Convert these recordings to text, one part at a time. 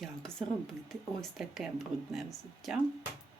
як зробити ось таке брудне взуття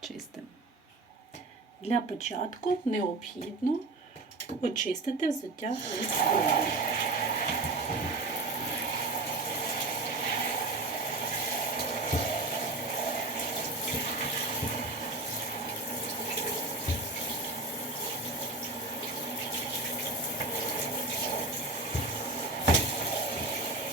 чистим. Для початку необхідно очистити взуття від бруду.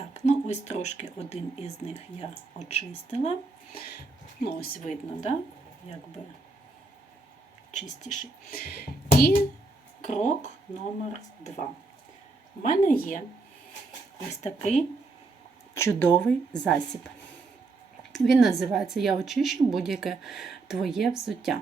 Так, ну ось трошки один із них я очистила. Ну, ось видно, да? якби чистіший. І крок номер два. У мене є ось такий чудовий засіб. Він називається Я очищу будь-яке твоє взуття.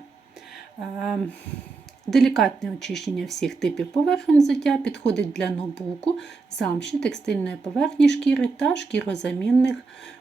Делікатне очищення всіх типів поверхень взуття підходить для ноутбуку, замші, текстильної поверхні шкіри та шкірозамінних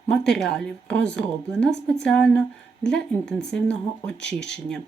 матеріалів. Розроблена спеціально для інтенсивного очищення.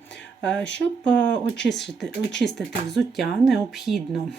Е, Щоб е, очистити, очистити взуття, необхідно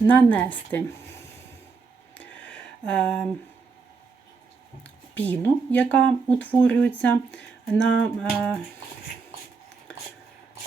нанести е, піну, яка утворюється на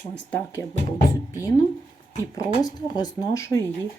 Ось так я беру цю піну і просто розношу її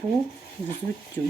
по взуттю.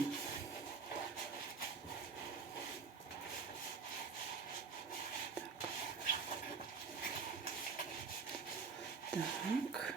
Так.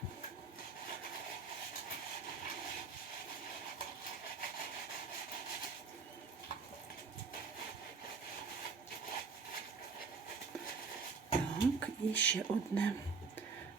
Так. І ще одне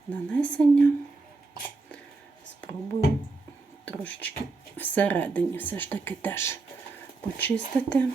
нанесення. Спробую трошечки всередині все ж таки теж почистити.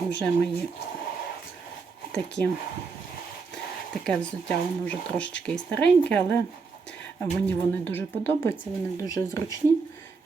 Вже мої такі, таке взуття, воно вже трошечки і стареньке, але мені вони дуже подобаються, вони дуже зручні,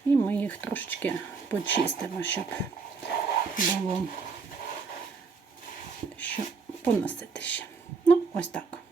і ми їх трошечки почистимо, щоб було що поносити ще. Ну, ось так.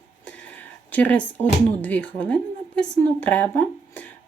Через 1-2 хвилини написано, треба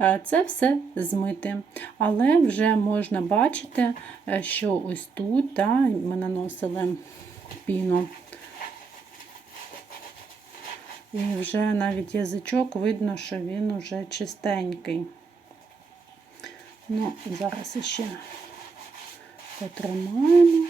е, це все змити. Але вже можна бачити, е, що ось тут та, ми наносили піну. І вже навіть язичок видно, що він вже чистенький. Ну, зараз ще потримаємо.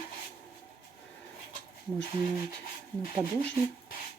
Можна навіть на подуші,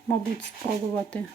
мабуть, спробувати.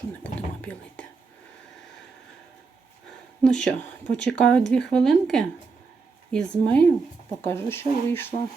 Подушу не будемо білити. Ну що, почекаю дві хвилинки і змию, покажу, що вийшло.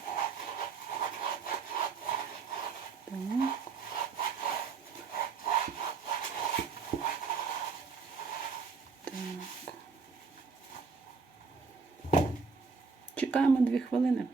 Чекаємо дві хвилини.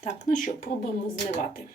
Так, ну що, пробуємо зливати.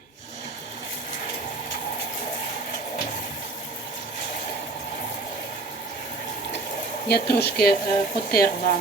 Я трошки е, потерла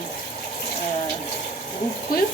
е, губкою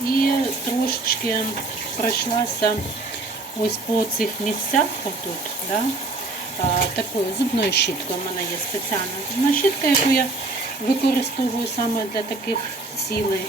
і трошечки пройшлася ось по цих місцях, отут, да, такою зубною щіткою. У мене є спеціальна зубна щітка, яку я використовую саме для таких цілей,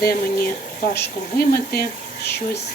де мені важко вимити щось,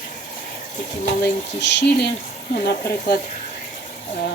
такі маленькі щілі. Ну, наприклад,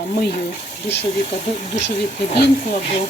мию душові, каду- душові кабінку або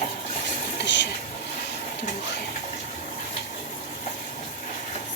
Ось тут ще трохи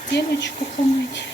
стілечку помить.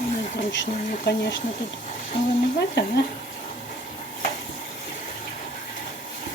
Незручно її, звісно, тут вимивати, але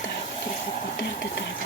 так, трохи потерти треба.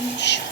Нічого.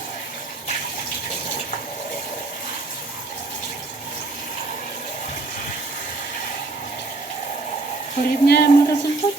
Порівняємо результат.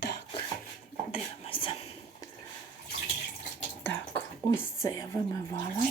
Так, дивимося. Так, ось це я вимивала.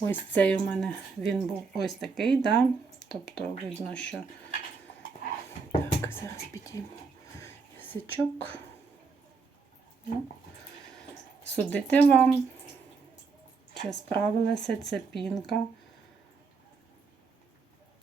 Ось цей у мене він був ось такий, да? тобто видно, що так, зараз підіймо язичок. Судити вам, чи справилася ця пінка.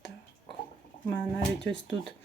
Так, у мене навіть ось тут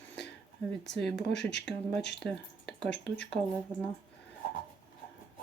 від цієї брошечки, бачите, така штучка, але вона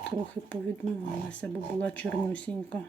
трохи повідмивалася, бо була чорнюсінька.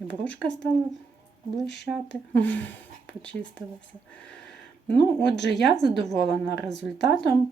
І брошка стала блищати, почистилася. Ну, отже, я задоволена результатом.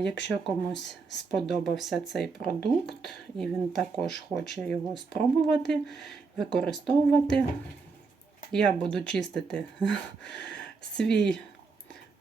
Якщо комусь сподобався цей продукт, і він також хоче його спробувати, використовувати, я буду чистити свій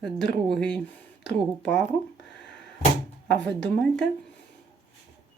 другий, другу пару. А ви думаєте,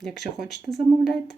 якщо хочете, замовляйте.